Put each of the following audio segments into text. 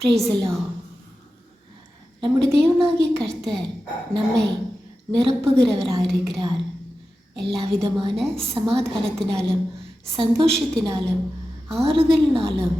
பிரேசலோ நம்முடைய தேவனாகிய கர்த்தர் நம்மை நிரப்புகிறவராயிருக்கிறார். எல்லா விதமான சமாதானத்தினாலும் சந்தோஷத்தினாலும் ஆறுதலினாலும்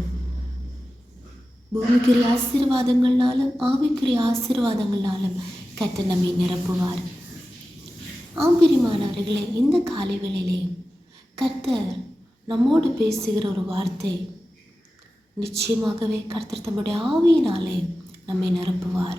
பூமிக்குரிய ஆசீர்வாதங்கள்னாலும் ஆவிக்குரிய ஆசீர்வாதங்கள்னாலும் கர்த்தர் நம்மை நிரப்புவார். ஆம்பிரிமானவர்களே இந்த காலை வேளையிலே கர்த்தர் நம்மோடு பேசுகிற ஒரு வார்த்தை நிச்சயமாகவே கர்த்தர் தம்முடைய ஆவியினாலே நம்மை நிரப்புவார்.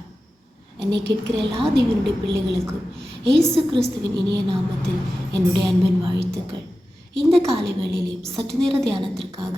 என்னை கேட்கிற எல்லா தேவனுடைய பிள்ளைகளுக்கும் இயேசு கிறிஸ்துவின் இனிய நாமத்தில் என்னுடைய அன்பின் வாழ்த்துக்கள். இந்த காலை வேளையிலும் சற்று நேர தியானத்திற்காக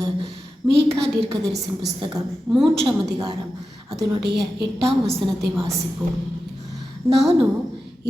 மீகா தீர்க்கதரிசின் புஸ்தகம் மூன்றாம் அதிகாரம் அதனுடைய எட்டாம் வசனத்தை வாசிப்போம். நானும்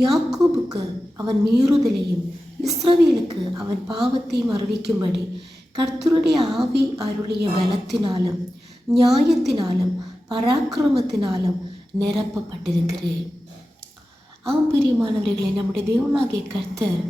யாக்கோபுக்கு அவன் மீறுதலையும் இஸ்ரவேலுக்கு அவன் பாவத்தையும் அறிவிக்கும்படி கர்த்தருடைய ஆவி அருளிய பலத்தினாலும் நியாயத்தினாலும் பராக்கிரமத்தினாலும் நிரப்பப்பட்டிருக்கிறேன் ஆம் பிரியமானவர்களே நம்முடைய தேவனாகிய கர்த்தர்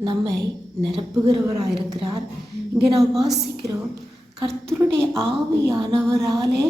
நம்மை நிரப்புகிறவராயிருக்கிறார் இங்கே நாம் வாசிக்கிறோம் கர்த்தருடைய ஆவியானவராலே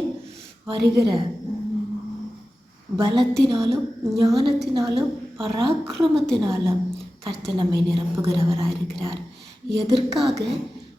வருகிற பலத்தினாலும் ஞானத்தினாலும் பராக்கிரமத்தினாலும் கர்த்தர் நம்மை நிரப்புகிறவராயிருக்கிறார் எதற்காக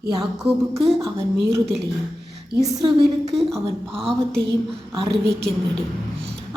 யாக்கோபுக்கு அவன் மீறுதலையும் இஸ்ரோவேலுக்கு அவன் பாவத்தையும் அறிவிக்கும்படி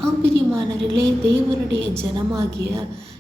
ஆம்பிரியமானவர்களே தேவனுடைய ஜனமாகிய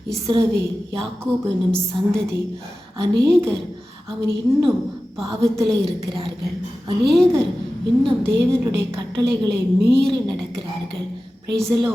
இஸ்ரவேல் யாக்கோபு என்னும் சந்ததி அநேகர் அவன் இன்னும் பாவத்தில் இருக்கிறார்கள். அநேகர் இன்னும் தேவனுடைய கட்டளைகளை மீறி நடக்கிறார்கள். பிரைசலோ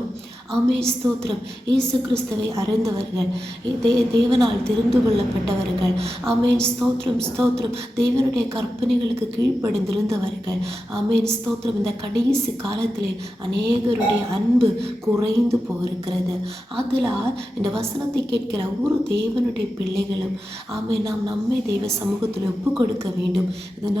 ஆமே ஸ்தோத்திரம். இயேசு கிறிஸ்துவை அறிந்தவர்கள் தே தேவனால் தெரிந்து கொள்ளப்பட்டவர்கள். ஆமேன். ஸ்தோத்திரம் ஸ்தோத்திரம். தேவனுடைய கற்பனைகளுக்கு கீழ்ப்படிந்திருந்தவர்கள். ஆமேன். ஸ்தோத்திரம். இந்த கடைசி காலத்திலே அநேகருடைய அன்பு குறைந்து போயிருக்கிறது. அதனால் இந்த வசனத்தை கேட்கிற ஒவ்வொரு தேவனுடைய பிள்ளைகளும் ஆமே நாம் நம்மை தெய்வ சமூகத்தில் ஒப்பு கொடுக்க வேண்டும். இந்த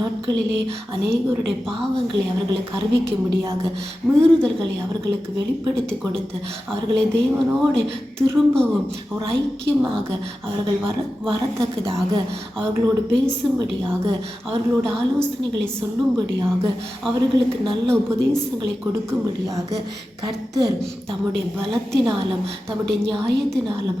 நாட்களிலே அநேகருடைய பாவங்களை அவர்களுக்கு அறிவிக்கும்படியாக மீறுதல்களை அவர்களுக்கு வெளிப்படுத்தி கொடுத்து அவர்களை தேவனோடு திரும்பவும் ஒரு ஐக்கியமாக அவர்கள் வர வரத்தக்கதாக அவர்களோடு பேசும்படியாக அவர்களோட ஆலோசனைகளை சொல்லும்படியாக அவர்களுக்கு நல்ல உபதேசங்களை கொடுக்கும்படியாக கர்த்தர் தம்முடைய பலத்தினாலும் தம்முடைய நியாயத்தினாலும்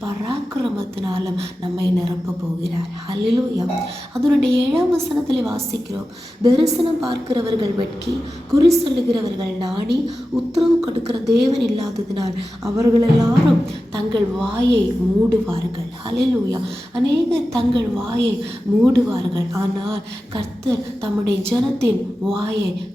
பராக்கிரமத்தினாலும் நம்மை நிரப்ப போகிறார். ஹalleluya அதனுடைய ஏழாம் வசனத்தில் வாசிக்கிறோம். தரிசனம் பார்க்கிறவர்கள் வெட்கி குறி சொல்லுகிறவர்கள் நாணி உத்தரவு கொடுக்கிற தேவன் இல்லாத இல்லாததினால் அவர்கள் எல்லாரும் தங்கள் வாயை மூடுவார்கள். ஹalleluya. அநேகர் தங்கள் வாயை மூடுவார்கள். ஆனால் கர்த்தர் தம்முடைய ஜனத்தின் வாயை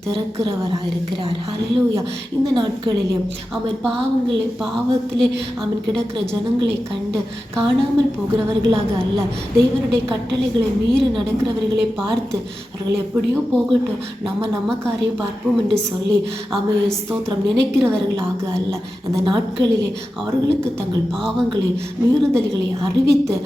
திறக்கிறவராயிருக்கிறார். ஹalleluya. இந்த நாட்களிலே அவன் பாவங்களை பாவத்திலே அவன் கிடக்கிற ஜனங்களை கண்டு காணாமல் போகிறவர்களாக அல்ல. தேவனுடைய கட்டளைகளை மீறி நடக்கிறவர்களை பார்த்து அவர்கள் எப்படியோ போகட்டும் நம்ம நம்ம காரியம் பார்ப்போம் என்று சொல்லி அவன் ஸ்தோத்திரம் நினைக்கிறவர்களாக அல்ல. அந்த நாட்களிலே அவர்களுக்கு தங்கள் பாவங்களை மீறுதல்களை அறிவித்து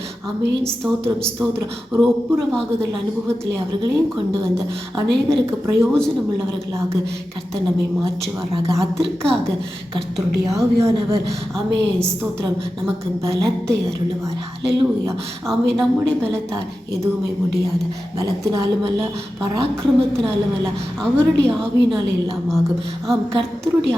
அமேன் ஸ்தோத்திரம் ஸ்தோத்திரம். ஒரு ஒப்புரவாகுதல் அனுபவத்திலே அவர்களையும் கொண்டு வந்து அநேகருக்கு பிரயோஜனம் உள்ளவர்களாக கர்த்தர் நம்மை மாற்றுவாராக. அதற்காக கர்த்தருடைய ஆவியானவர் அமே ஸ்தோத்திரம் நமக்கு பலத்தை அருளுவார். ஹalleluya. ஆமே நம்முடைய பலத்தால் எதுவுமே முடியாது. பலத்தினாலும் அல்ல பராக்கிரமத்தினாலும் அல்ல அவருடைய ஆவியினால் எல்லாம் ஆகும். ஆம் கர்த்தருடைய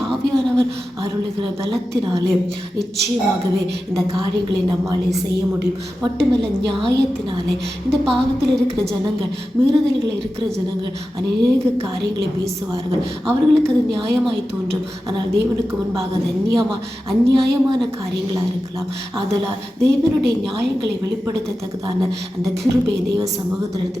ஆவியானவர் அருளுகிற பலத்தினாலே நிச்சயமாகவே இந்த காரியங்களை நம்மாலே செய்ய முடியும். மட்டுமல்ல நியாயத்தினாலே இந்த பாவத்தில் இருக்கிற ஜனங்கள் மீறுதல்களில் இருக்கிற ஜனங்கள் அநேக காரியங்களை பேசுவார்கள். அவர்களுக்கு அது நியாயமாய் தோன்றும். ஆனால் தேவனுக்கு முன்பாக அது அந்நியமா அந்நியாயமான காரியங்களாக இருக்கலாம். அதனால் தேவனுடைய நியாயங்களை வெளிப்படுத்தத்தக்கதான அந்த கிருபை தெய்வ சமூகத்திலிருந்து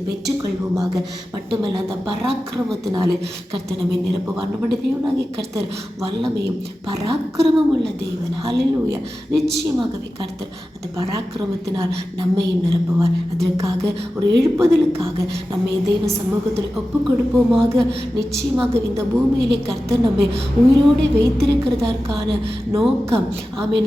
பெற்றுக்கொள்வோமாக. மட்டுமல்ல அந்த பராக்கிரமத்தினாலே கர்த்தனமே நிரப்புவார். நம்முடைய தேவனாகிய கர்த்தர் வல்லமையும் பராக் பராக்கிரமம் உள்ள தேவன். ஹலிலூயா நிச்சயமாகவே கர்த்தர் அந்த பராக்கிரமத்தினால் நம்மையும் நிரப்புவார். அதற்காக ஒரு எழுப்புதலுக்காக நம்மை தேவ சமூகத்தில் ஒப்பு கொடுப்போமாக நிச்சயமாக இந்த பூமியிலே கர்த்தர் நம்மை உயிரோடு வைத்திருக்கிறதற்கான நோக்கம். ஆமே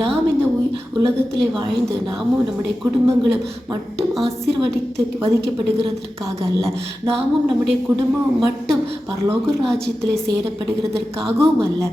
நாம் இந்த உயிர் உலகத்தில் வாழ்ந்து நாமும் நம்முடைய குடும்பங்களும் மட்டும் ஆசீர்வதித்து வதிக்கப்படுகிறதற்காக அல்ல. நாமும் நம்முடைய குடும்பம் மட்டும் பரலோக ராஜ்யத்திலே சேரப்படுகிறதற்காகவும் அல்ல.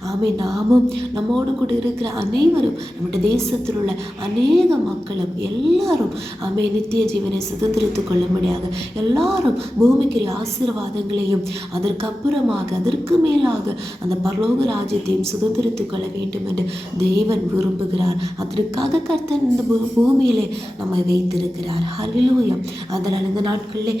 ஆமே நாமும் நம்மோடு கூட இருக்கிற அனைவரும் நம்முடைய தேசத்தில் உள்ள அநேக மக்களும் எல்லாரும் ஆமே நித்திய ஜீவனை சுதந்திரித்துக் கொள்ளும்படியாக எல்லாரும் பூமிக்குரிய ஆசீர்வாதங்களையும் அதற்கப்புறமாக அதற்கு மேலாக அந்த பரலோக ராஜ்யத்தையும் சுதந்திரித்துக் கொள்ள வேண்டும் என்று தேவன் விரும்புகிறார். அதற்காக கர்த்தன் இந்த பூ- பூமியிலே நம்மை வைத்திருக்கிறார். ஹலிலூயம் அதனால் இந்த நாட்களிலே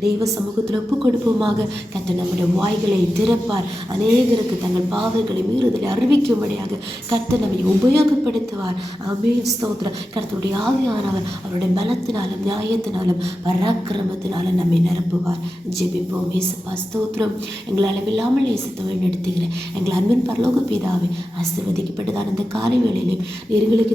தெய்வ சமூகத்தில் ஒப்பு கொடுப்போமாக. கர்த்தன் நம்முடைய வாய்களை திறப்பார். அநேகருக்கு தங்கள் பாவங்களை மீறுதலை அறிவிக்கும்படியாக கர்த்தர் நம்மை உபயோகப்படுத்துவார். அமீன் ஸ்தோத்திரம். கர்த்தருடைய ஆவியானவர் அவருடைய பலத்தினாலும் நியாயத்தினாலும் பராக்கிரமத்தினாலும் நம்மை நிரப்புவார். ஜெபிப்போம். ஏசப்பா ஸ்தோத்திரம். எங்களை அளவில்லாமல் நேசித்து வழிநடத்துகிறேன் எங்கள் அன்பின் பரலோக பிதாவை ஆசிர்வதிக்கப்பட்டதான் இந்த காலை வேளையிலையும் எங்களுக்கு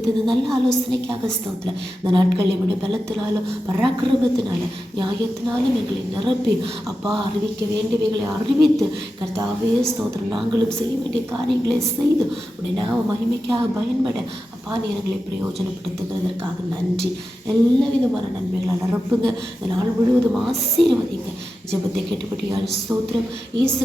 தந்த நல்ல ஆலோசனைக்காக ஸ்தோத்திரம். இந்த நாட்களில் என்னுடைய பலத்தினாலும் பராக்கிரமத்தினாலும் நியாயத்தினாலும் எங்களை நிரப்பி அப்பா அறிவிக்க வேண்டியவைகளை அறிவித்து கர்த்தாவே ஸ்தோத்திரம். நாங்களும் செய்ய வேண்டிய காரியங்களை செய்து உடைய நாம மகிமைக்காக பயன்பட அப்பா நேரங்களை பிரயோஜனப்படுத்துகிறதற்காக நன்றி. எல்லா விதமான நன்மைகளால் நிரப்புங்க இந்த நாள் முழுவதும் ஆசீர்வதிங்க. ஜெபத்தை கேட்டுப்பட்டியால் ஸ்தோத்திரம். ஈசு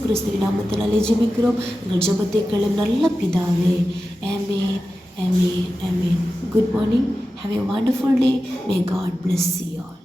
கிறிஸ்துவின் நாமத்தினாலே ஜெபிக்கிறோம். எங்கள் ஜபத்தை கேளும் நல்ல பிதாவே. Amen. Amen. Amen. Good morning have a wonderful day may God bless you all